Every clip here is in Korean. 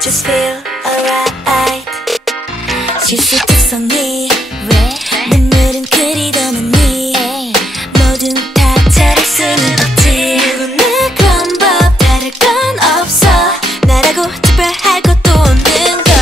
Just feel alright. 실수 특성이 왜? 눈물은 그리던 언니. 모든 다 잘할 수는 없지. 누구나 그런 법 다를 건 없어. 나라고 특별할 것도 없는 걸.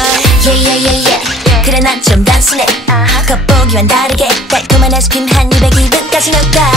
그래 난 좀 단순해. Uh-huh. 겉보기만 다르게 달콤한 아이스크림 한 입에 기분까지 넣다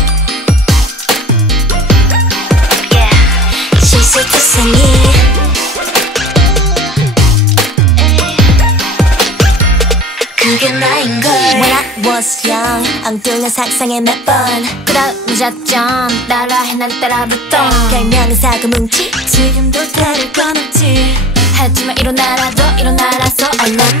엉뚱한 상상에 몇번 끌어잡점 따라해 난 따라붙던 별명은 사고 뭉치. 지금도 다를 건 없지. 하지만 일어나라도 일어나라서 얼른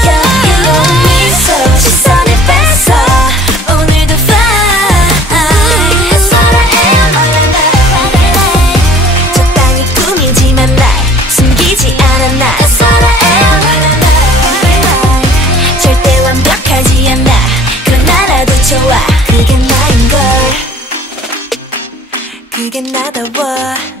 what